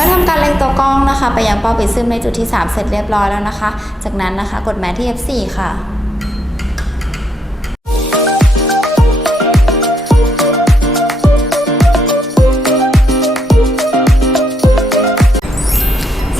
มื่อทำการเล็งตัวกล้องนะคะ ไปยังเป้าปิดซึมในจุดที่ 3 เสร็จเรียบร้อยแล้วนะคะ จากนั้นนะคะ กดแมทที่ F4 ค่ะ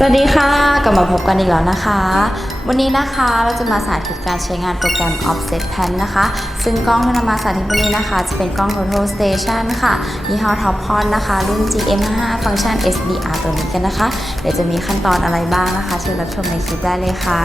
สวัสดีค่ะกลับมาพบกันอีกแล้วนะคะ วันนี้นะคะเราจะมาสาธิตการใช้งานโปรแกรม Offset Pan นะคะ ซึ่งกล้องที่นำมาสาธิตวันนี้นะคะ จะเป็นกล้อง Total Station ค่ะยี่ห้อ Topcon นะคะ รุ่น GM55 ฟังก์ชัน SDR ตัวนี้กันนะคะ เดี๋ยวจะมีขั้นตอนอะไรบ้างนะคะ เชิญรับชมในคลิปได้เลยค่ะ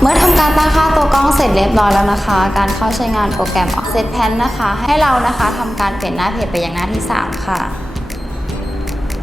เมื่อทำการตั้งค่าตัวกล้องเสร็จเรียบร้อยแล้วนะคะ การเข้าใช้งานโปรแกรม Offset Pan นะคะ ให้เรานะคะทำการเปลี่ยนหน้าเพจไปยังหน้าที่ 3 ค่ะ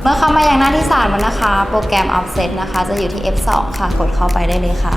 เมื่อเข้ามายังหน้าที่3แล้วนะคะ โปรแกรม Offset นะคะ จะอยู่ที่ F2 ค่ะ กดเข้าไปได้เลยค่ะ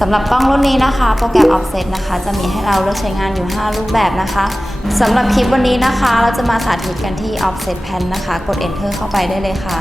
สำหรับกล้องรุ่นนี้นะคะ โปรแกรม Offset นะคะ จะมีให้เราเลือกใช้งานอยู่ 5 รูปแบบนะคะสำหรับคลิปวันนี้นะคะ เราจะมาสาธิตกันที่ Offset Pan นะคะ กด Enter เข้าไปได้เลยค่ะ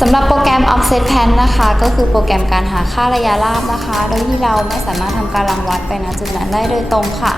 สำหรับโปรแกรม Offset Pan นะคะ ก็คือโปรแกรมการหาค่าระยะราบนะคะ โดยที่เราไม่สามารถทำการรังวัดไปณจุดนั้นได้โดยตรงค่ะ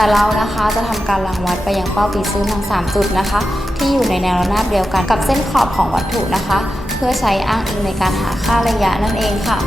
แต่เรานะคะจะทำการรังวัดไปยังเป้าปีซื้อทั้ง 3 จุดนะคะ ที่อยู่ในแนวระนาบเดียวกันกับเส้นขอบของวัตถุนะคะ เพื่อใช้อ้างอิงในการหาค่าระยะนั่นเองค่ะ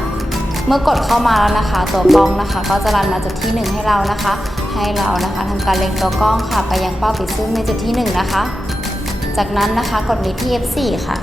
เมื่อกดเข้ามาแล้วนะคะ ตัวกล้องนะคะ ก็จะรันมาจุดที่ 1 ให้เรานะคะ ให้เรานะคะทำการเล็งตัวกล้องค่ะ ไปยังเป้าปิดซึ่งในจุดที่ 1 นะคะ จากนั้นนะคะกดมิที่ F4 ค่ะ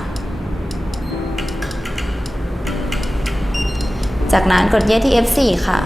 จากนั้นกดเยที่ F4 ค่ะ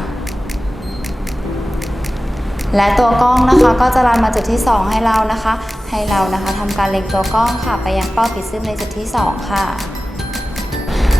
และตัวกล้องนะคะก็จะรันมาจุดที่ 2 ให้เรานะคะ ให้เรานะคะทำการเล็งตัวกล้องค่ะไปยังเป้าปิดซึมในจุดที่ 2 ค่ะ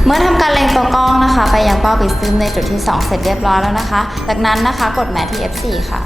เมื่อทำการเล็งตัวกล้องนะคะ ไปยังเป้าปิดซึมในจุดที่ 2 เสร็จเรียบร้อยแล้วนะคะ จากนั้นนะคะกดแมทที่ F4 ค่ะ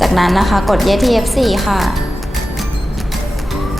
จากนั้นนะคะกดเยที่ F4 ค่ะ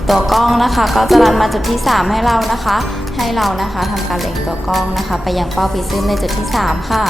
ตัวกล้องนะคะก็จะรันมาจุดที่ 3 ให้เรานะคะ ให้เรานะคะทำการเล็งตัวกล้องนะคะ ไปยังเป้าปิดซึมในจุดที่ 3 ค่ะ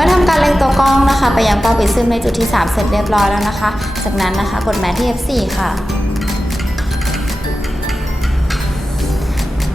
มื่อทำการเล็งตัวกล้องนะคะ ไปยังเป้าปิดซึมในจุดที่ 3 เสร็จเรียบร้อยแล้วนะคะ จากนั้นนะคะกดแมทที่ F4 ค่ะ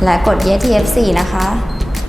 และกดเยที่ F4 นะคะ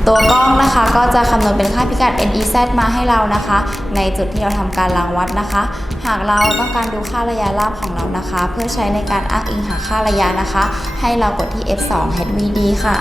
ตัวกล้องนะคะก็จะคำนวณเป็นค่าพิกัด NEZ มาให้เรานะคะ ในจุดที่เราทำการรังวัดนะคะ หากเราต้องการดูค่าระยะราบของเรานะคะ เพื่อใช้ในการอ้างอิงหาค่าระยะนะคะ ให้เรากดที่ F2 HVD ค่ะ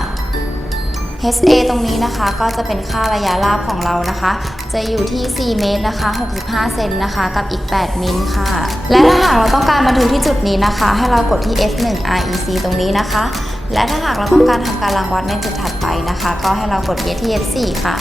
HA ตรงนี้นะคะก็จะเป็นค่าระยะราบของเรานะคะ จะอยู่ที่ 4 เมตรนะคะ 65 เซนนะคะ กับอีก 8 มิลค่ะ และถ้าหากเราต้องการบันทึกที่จุดนี้นะคะ ให้เรากดที่ F1 REC ตรงนี้นะคะ และถ้าหากเราต้องการทำการรังวัดในจุดถัดไปนะคะ ก็ให้เรากดเยที่ F4 ค่ะ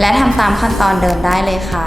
และทำตามขั้นตอนเดิมได้เลยค่ะ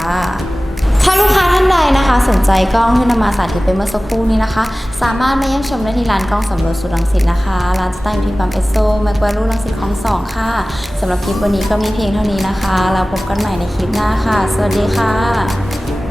ถ้าลูกค้าท่านใดนะคะ สนใจกล้องที่นำมาสาธิตไปเมื่อสักครู่นี้นะคะ สามารถมาเยี่ยมชมได้ที่ร้านกล้องสำรวจสุรังสิตนะคะ ร้านจะตั้งอยู่ที่ปั๊มเอสโซแมกวารูรังสิตของสองค่ะสำหรับคลิปวันนี้ก็มีเพียงเท่านี้นะคะแล้วพบกันใหม่ในคลิปหน้าค่ะ สวัสดีค่ะ